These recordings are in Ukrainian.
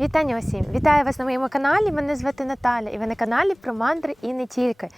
Вітання усім! Вітаю вас на моєму каналі. Мене звати Наталя, і ви на каналі про мандри і не тільки.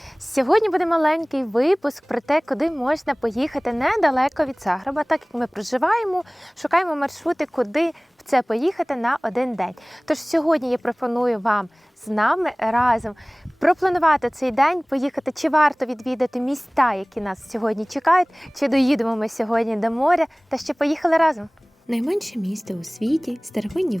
Сьогодні буде маленький випуск про те, куди можна поїхати недалеко від Загреба, так як ми проживаємо, шукаємо маршрути, куди в це поїхати на один день. Тож сьогодні я пропоную вам з нами разом пропланувати цей день, поїхати, чи варто відвідати міста, які нас сьогодні чекають, чи доїдемо ми сьогодні до моря, та ще поїхали разом. Найменше місто у світі, старовинні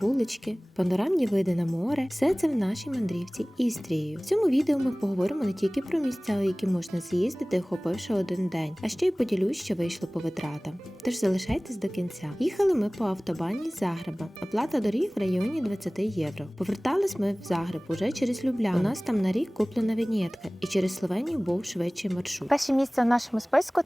вулички, панорамні види на море все це в нашій мандрівці Істрією. В цьому відео ми поговоримо не тільки про місця, які можна з'їздити, охопивши один день, а ще й поділюсь, що вийшло по витратам. Тож залишайтесь до кінця. Їхали ми по автобані з Загреба. Оплата доріг в районі 20 євро. Повертались ми в Загреб уже через Любляну. У нас там на рік куплена вінєтка, і через Словенію був швидший маршрут. Перше місце в нашому списку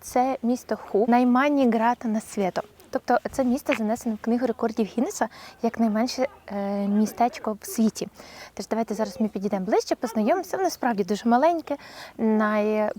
це місто Ху, найманні грата на світу. Тобто це місто занесено в книгу рекордів Гіннеса як найменше е, містечко в світі. Тож давайте зараз ми підійдемо ближче, познайомимося. Воно справді дуже маленьке.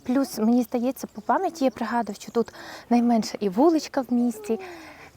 Плюс мені здається, по пам'яті я пригадую, що тут найменша і вуличка в місті.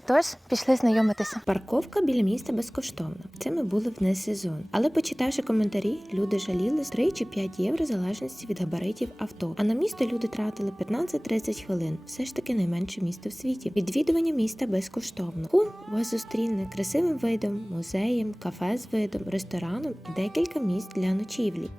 Тож пішли знайомитися. Парковка біля міста безкоштовна. Це ми були в несезон. Але почитавши коментарі, люди жаліли з 3 чи 5 євро залежності від габаритів авто. А на місто люди тратили 15-30 хвилин. Все ж таки найменше місто в світі. Відвідування міста безкоштовно. Хум вас зустріне красивим видом, музеєм, кафе з видом, рестораном і декілька місць для ночівлі.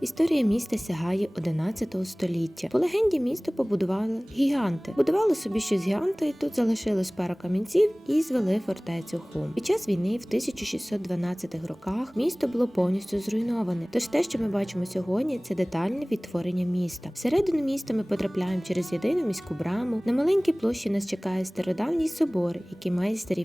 Історія міста сягає 11 століття. По легенді місто побудували гіганти. Будували собі щось гіганти, і тут залишилось пара камінців і звели фортецю Хум. Під час війни в 1612 роках місто було повністю зруйноване. Тож те, що ми бачимо сьогодні, це детальне відтворення міста. Всередину міста ми потрапляємо через єдину міську браму. На маленькій площі нас чекає стародавній собор, який має старі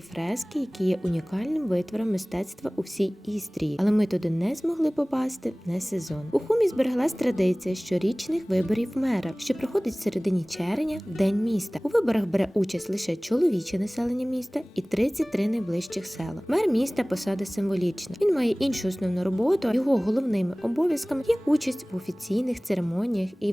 фрески, які є унікальним витвором мистецтва у всій Істрії. Але ми туди не змогли попасти не сезон. У Хумі збереглась традиція щорічних виборів мера, що проходить в середині червня в день міста. У виборах бере участь лише чоловіче населення міста і 33 найближчих села. Мер міста посада символічна. Він має іншу основну роботу. Його головними обов'язками є участь в офіційних церемоніях і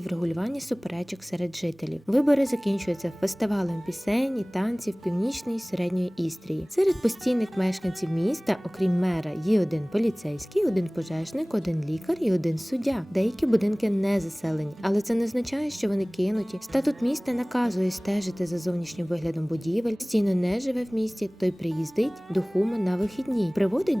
врегулюванні суперечок серед жителів. Вибори закінчуються фестивалем пісень і танців північної і середньої Істрії. Серед постійних мешканців міста, окрім мера, є один поліцейський, один пожежник, один лікар і один суддя. Деякі будинки не заселені, але це не означає, що вони кинуті. Статут міста наказує стежити за зовнішнім виглядом будівель. Стіно не живе в місті, то й приїздить до Хуми на вихідні, приводить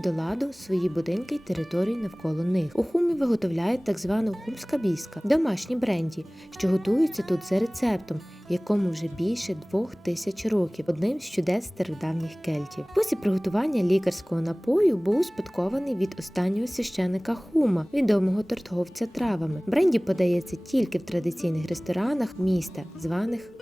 до ладу свої будинки й території навколо них. У Хумі виготовляють так звану хумська біска, домашні бренді, що готуються тут за рецептом якому вже більше двох тисяч років, одним з чудес стародавніх кельтів. Спосіб приготування лікарського напою був успадкований від останнього священика Хума, відомого торговця травами. Бренді подається тільки в традиційних ресторанах міста, званих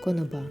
коноба.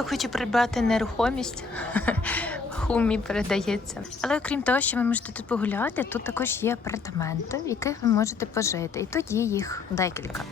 Хто хоче придбати нерухомість, хумі передається. Але окрім того, що ви можете тут погуляти, тут також є апартаменти, в яких ви можете пожити. І тут є їх декілька.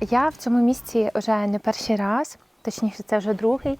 Я в цьому місці вже не перший раз, точніше, це вже другий.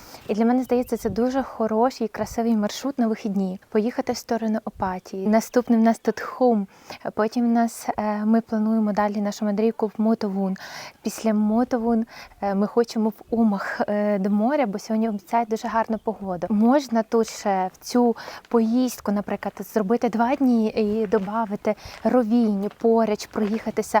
І для мене здається, це дуже хороший і красивий маршрут на вихідні. Поїхати в сторону Опатії. Наступним в нас тут Хум. Потім в нас е, ми плануємо далі нашу мандрівку в Мотовун. Після Мотовун е, ми хочемо в Умах е, до моря, бо сьогодні обіцяють дуже гарну погоду. Можна тут ще в цю поїздку, наприклад, зробити два дні і додати ровінь, поруч, проїхатися,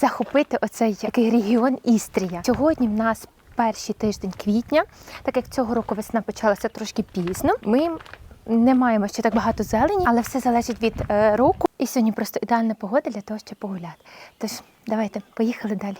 захопити оцей такий регіон Істрія. Сьогодні в нас перший тиждень квітня, так як цього року весна почалася трошки пізно. Ми не маємо ще так багато зелені, але все залежить від е, року. І сьогодні просто ідеальна погода для того, щоб погуляти. Тож давайте поїхали далі.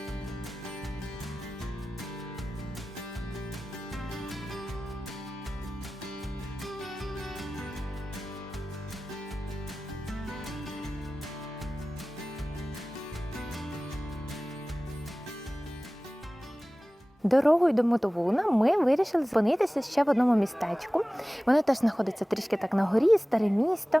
Дорогою до Мотовуна ми вирішили зупинитися ще в одному містечку. Воно теж знаходиться трішки так на горі, старе місто.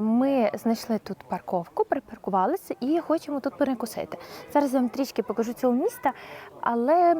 Ми знайшли тут парковку, припаркувалися і хочемо тут перекусити. Зараз я вам трішки покажу цього міста, але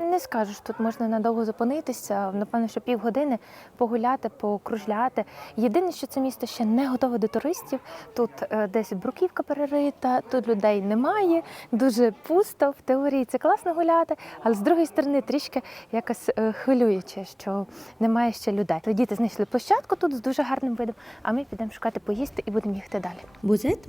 не скажу, що тут можна надовго зупинитися. Напевно, що півгодини погуляти, покружляти. Єдине, що це місто ще не готове до туристів. Тут е, десь бруківка перерита, тут людей немає, дуже пусто. В теорії це класно гуляти, але з другої сторони трішки якось е, хвилююче, що немає ще людей. То діти знайшли площадку тут з дуже гарним видом, а ми підемо шукати поїсти і будемо їхати далі. Бузет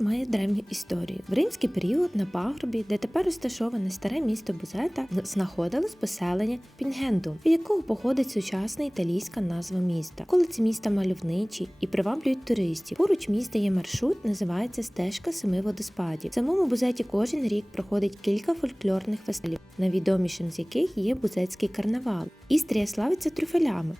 має древню історію. В римський період на пагорбі, де тепер розташоване старе місто Бузета, знаходилось поселення Пінгенду, від якого походить сучасна італійська назва міста. Вулиці міста мальовничі і приваблюють туристів. Поруч міста є маршрут, називається стежка семи водоспадів. В самому Бузеті кожен рік проходить кілька фольклорних фестивалів, найвідомішим з яких є Бузетський карнавал. Істрія славиться трюфелями.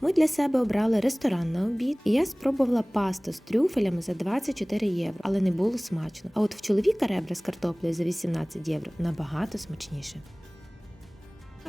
Ми для себе обрали ресторан на обід, і я спробувала пасту з трюфелями за 24 євро, але не було смачно. А от в чоловіка ребра з картоплею за 18 євро набагато смачніше.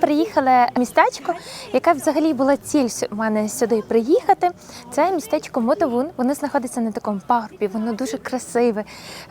Приїхали в містечко, яке взагалі була ціль у мене сюди приїхати. Це містечко Мотовун. Воно знаходиться на такому пагорбі, воно дуже красиве,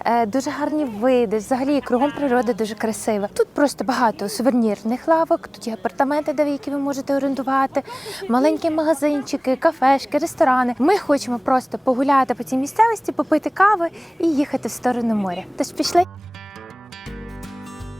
е, дуже гарні види. Взагалі кругом природи дуже красива. Тут просто багато сувенірних лавок, тут є апартаменти, де які ви можете орендувати, маленькі магазинчики, кафешки, ресторани. Ми хочемо просто погуляти по цій місцевості, попити кави і їхати в сторону моря. Тож пішли.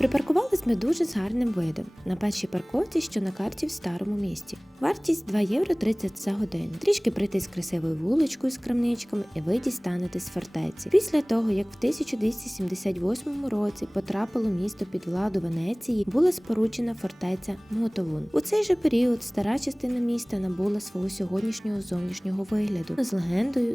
Припаркувались ми дуже з гарним видом на першій парковці, що на карті в старому місті. Вартість 2 євро 30 за годину. Трішки прийти з красивою вуличкою з крамничками, і ви дістанете з фортеці. Після того, як в 1278 році потрапило місто під владу Венеції, була споруджена фортеця Мотовун. У цей же період стара частина міста набула свого сьогоднішнього зовнішнього вигляду. З легендою,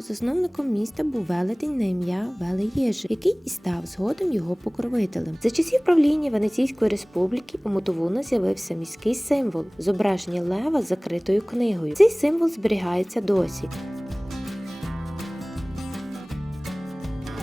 засновником міста був велетень на ім'я Велеєжи, який і став згодом його покровителем. За часів правління Венеційської республіки у Мотовуна з'явився міський символ зображення лева з закритою книгою. Цей символ зберігається досі.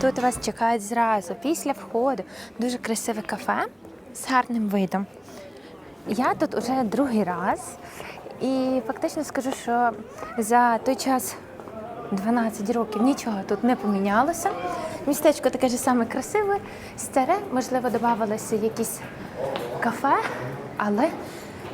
Тут вас чекають зразу після входу дуже красиве кафе з гарним видом. Я тут уже другий раз, і фактично скажу, що за той час 12 років нічого тут не помінялося. Містечко таке ж саме красиве, старе, можливо, додавалося якісь кафе, але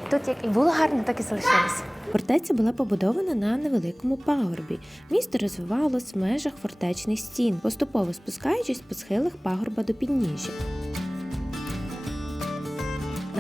тут як і було гарно, так і залишилося. Фортеця була побудована на невеликому пагорбі. Місто розвивалось в межах фортечних стін, поступово спускаючись по схилах пагорба до підніжжя.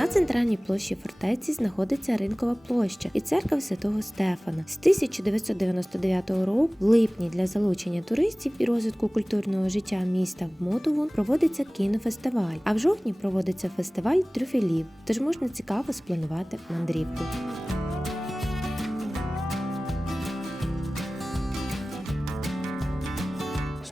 Центральній площі фортеці знаходиться ринкова площа і церква святого Стефана. З 1999 року в липні для залучення туристів і розвитку культурного життя міста в Мотовун проводиться кінофестиваль, а в жовтні проводиться фестиваль трюфелів, тож можна цікаво спланувати мандрівку.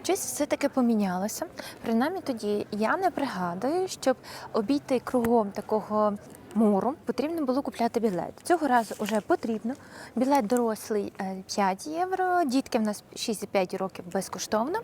Щось все-таки помінялося. Принаймні тоді я не пригадую, щоб обійти кругом такого муру, потрібно було купляти білет. Цього разу вже потрібно. Білет дорослий е, 5 євро, дітки в нас 6-5 років безкоштовно.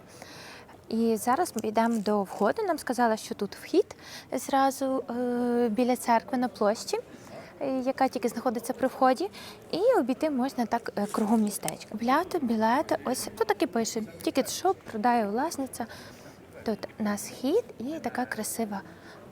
І зараз ми йдемо до входу. Нам сказали, що тут вхід зразу е, біля церкви на площі, е, яка тільки знаходиться при вході. І обійти можна так е, кругом містечка. Купляти білети, ось тут так і пише. Тікет шоп, продає власниця. Тут на схід і така красива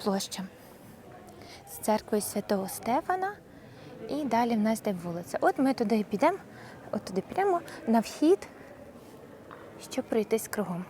площа з церквою святого Стефана. І далі в нас йде вулиця. От ми туди підемо, от туди підемо на вхід, щоб пройтись кругом.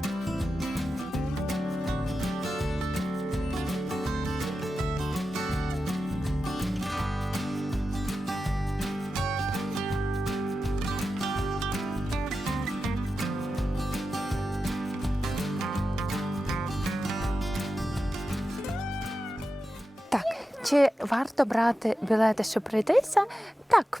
Чи варто брати білети, щоб пройтися? Так.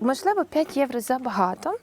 Можливо, 5 євро забагато.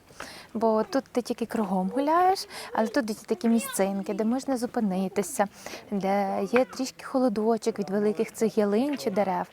бо тут ти тільки кругом гуляєш, але тут є такі місцинки, де можна зупинитися, де є трішки холодочок від великих цих ялин чи дерев.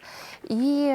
І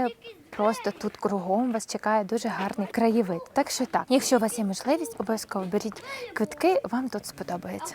просто тут кругом вас чекає дуже гарний краєвид. Так що так, якщо у вас є можливість, обов'язково беріть квитки, вам тут сподобається.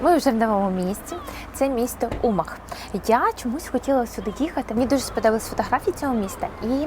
Ми вже в новому місці. Це місто Умах. Я чомусь хотіла сюди їхати. Мені дуже сподобались фотографії цього міста і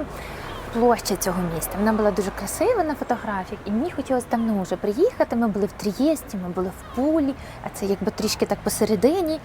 площа цього міста. Вона була дуже красива на фотографіях, і мені хотілося давно вже приїхати. Ми були в Трієсті, ми були в Пулі, а це якби трішки так посередині.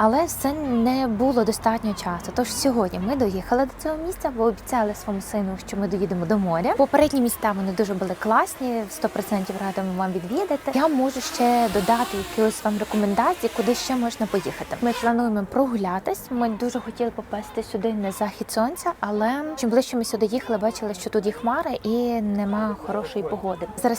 Але все не було достатньо часу. Тож сьогодні ми доїхали до цього місця, бо обіцяли своєму сину, що ми доїдемо до моря. Попередні міста вони дуже були класні, 100% радимо вам відвідати. Я можу ще додати якихось вам рекомендацій, куди ще можна поїхати. Ми плануємо прогулятись. Ми дуже хотіли попасти сюди на захід сонця, але чим ближче ми сюди їхали, бачили, що тут є хмари і нема хорошої погоди. Зараз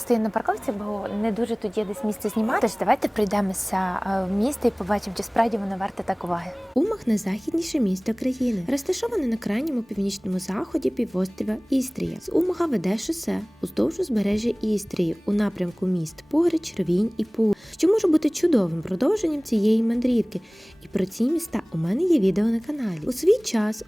стою на парковці, бо не дуже тут є десь місце знімати. Тож давайте прийдемося е, в місто і побачимо, чи справді воно варте так уваги. Умах найзахідніше місто країни, розташоване на крайньому північному заході півострова Істрія. З Умага веде шосе уздовж узбережжя Істрії у напрямку міст Погрич, Рвінь і Пул, що може бути чудовим продовженням цієї мандрівки. І про ці міста у мене є відео на каналі. У свій час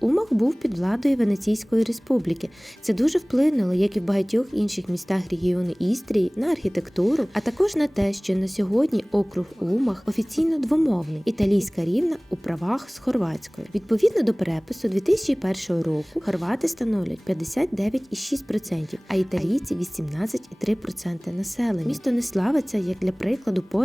Умах був під владою Венеційської республіки. Це дуже вплинуло, як і в багатьох інших містах регіону Істрії, на архітектуру, а також на те, що на сьогодні округ Умах офіційно двомовний. Італійська рівна у правах з хорватською. Відповідно до перепису 2001 року хорвати становлять 59,6%, а італійці 18,3% населення. Місто не славиться, як для прикладу, поряд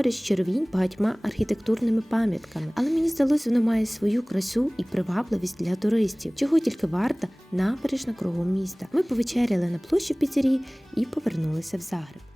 з червінь багатьма архітектурними пам'ятками, але мені здалося, воно має свою красу і привабливість для туристів, чого тільки варта набережна кругом міста. Ми повечеряли на площі піцерії і повернулися в Загреб.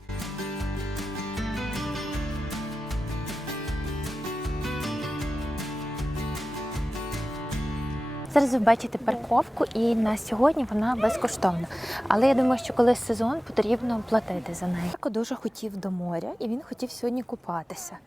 Зараз ви бачите парковку, і на сьогодні вона безкоштовна. Але я думаю, що коли сезон, потрібно платити за неї. Марко дуже хотів до моря, і він хотів сьогодні купатися.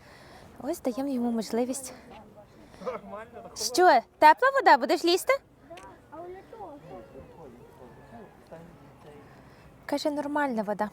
Ось даємо йому можливість. Що, тепла вода? Будеш лізти? Каже, нормальна вода.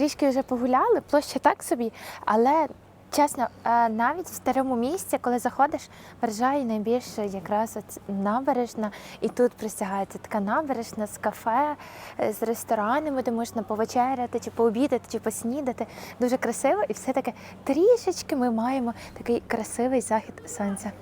Трішки вже погуляли, площа так собі, але чесно, е, навіть в старому місці, коли заходиш, вражає найбільше якраз от набережна, і тут присягається така набережна з кафе, е, з ресторанами, де можна повечеряти, чи пообідати, чи поснідати. Дуже красиво, і все таки трішечки ми маємо такий красивий захід сонця.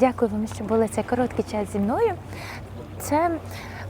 Дякую вам, що були цей короткий час зі мною. Це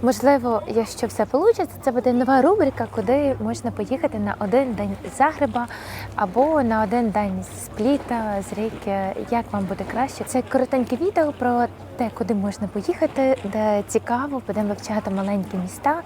можливо, якщо все вийде, це буде нова рубрика, куди можна поїхати на один день з Загреба або на один день з Спліта, з Рейки, як вам буде краще. Це коротеньке відео про те, куди можна поїхати, де цікаво, будемо вивчати маленькі міста,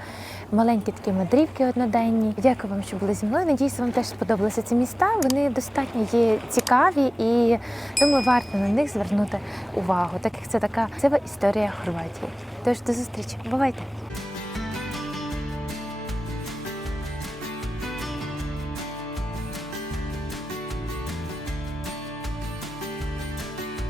маленькі такі мандрівки одноденні. Дякую вам, що були зі мною. Надіюсь, вам теж сподобалися ці міста. Вони достатньо є цікаві і думаю, варто на них звернути увагу, так як це така цива історія Хорватії. Тож до зустрічі, бувайте!